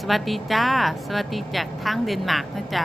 สวัสดีจ้า สวัสดีจากทางเดนมาร์กนะจ๊ะ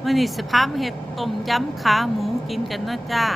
เมื่อนี้สภาพเห็ดต้มยำขาหมูกินกันนะจ้า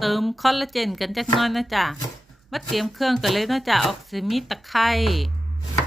เติมคอลลาเจนกันจักน้อยนะจ๊ะมาเตรียมเครื่องกันเลยนะจ๊ะออกซิมีตะไคร้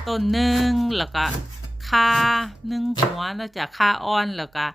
ต้นหนึ่งแล้วก็ข่าหนึ่งหัวนะจ๊ะข่าอ่อนแล้วก็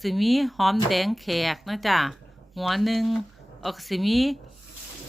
สิมีหอมแดงแขกนะจ๊ะหัวหนึ่งออกซิมี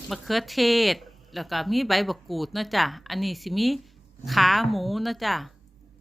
มะเขือเทศ แล้วก็มีใบบักกูดนะจ๊ะอันนี้สิมีขาหมูนะจ๊ะ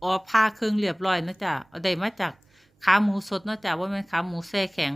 อ๋อผ้าเครื่องเรียบร้อยนะจ๊ะเอาได้มาจากขาหมูสดนะจ๊ะว่าเป็นขาหมูแช่แข็ง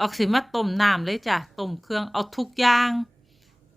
ออกสิมาต้มน้ำเลยจ้ะต้มเครื่องเอาทุกอย่าง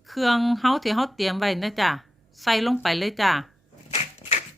เครื่องเฮาที่เฮาเตรียมไว้นะจ๊ะใส่ลงไปเลยจ้ะ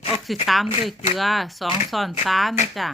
ออกสิตามด้วยเกลือสองช้อนซ้านะจ๊ะ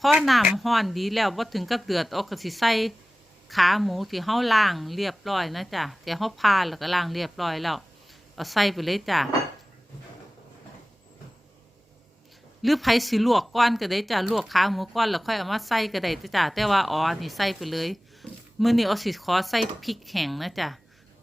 พอน้ำห้อนดีแล้วว่าถึงกับเดือดออกสิใส่ขาหมูที่เฮาล้างเรียบร้อยนะจ๊ะที่เฮาพาแล้วก็ล้างเรียบร้อยแล้วเอาใส่ไปเลยจ้ะ หรือไผสิลวกก้อนก็ได้จ้ะลวกขาหมูก้อนแล้วค่อยเอามาใส่ก็ได้จ้ะแต่ว่าอ๋อนี่ใส่ไปเลยมื้อนี้เอาสิขอใส่พริกแห้งนะจ๊ะ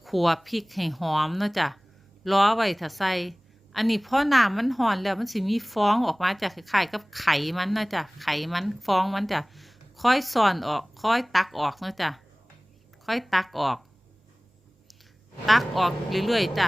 ขัวพริกให้หอมนะจ๊ะล้อไว้ถ้าใส่อันนี้พอน้ำมันห่อนแล้วมันสิมีฟองออกมาจากคล้ายๆกับไข่มันนะจ๊ะไข่มันฟองมันจ้ะค่อยซ่อนออกค่อยตักออกนะจ๊ะค่อยตักออก ตักออกเรื่อยๆจ้ะ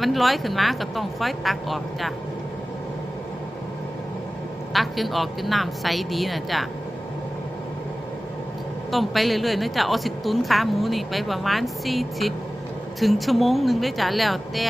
มันร้อยขึ้นมาก็ต้องค่อยตักออกจ้ะ ตักจนออกจนน้ำใสดีนะจ๊ะต้มไปเรื่อยๆนะจ๊ะเอาสิตุนขาหมูนี่ไปประมาณ40ถึงชั่วโมงหนึ่งเลยจ้ะแล้วแต่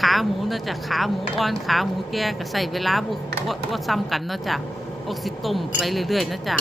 ขาหมูนะจ๊ะขาหมูอ่อนขาหมูแก่ก็ใส่เวลาบ่บ่บ่ซ้ำกันเนาะจ้ะออกสิต้มไปเรื่อยๆนะจ๊ะ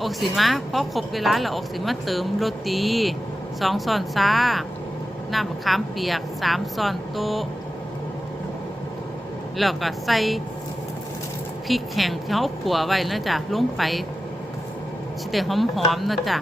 ออกสิมาพอครบเวลาแล้วออกสิมาเติมโรตีสองช้อนซาน้ำมะขามเปียกสามช้อนโต๊ะแล้วก็ใส่ พริกแห้งที่เขาขัวไว้นะจ๊ะลงไปสิได้หอมๆนะจ๊ะ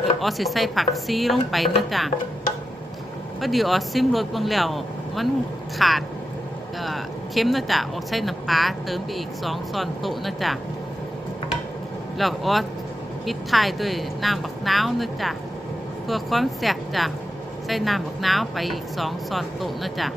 เดี๋ยวออสิใส่ผักซีลงไปนะจ๊ะก็ดีออซิมรสบางแล้วมันขาดเอ่อเค็มนะจ๊ะออกใส่น้ำปลาเติมไปอีกสองช้อนโต๊ะนะจ๊ะแล้วออปิดท้ายด้วยน้ำบักน้าวนะจ๊ะเพื่อความแซ่บจ้ะใส่น้ำบักน้าวไปอีกสองช้อนโต๊ะนะจ๊ะ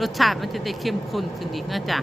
รสชาติมันจะได้เข้มข้นขึ้นอีกนะจ๊ะ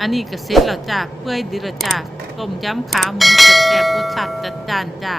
อันนี้ก็เซ็ตแล้วจ้าเปื่อยดีแล้วจ้าต้มยำขาหมูแซ่บๆรสชาติจัดจ้านจ้า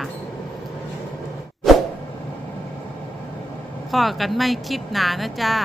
พอกันไม่คลิปหนานะจ้า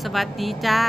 สวัสดีจ้า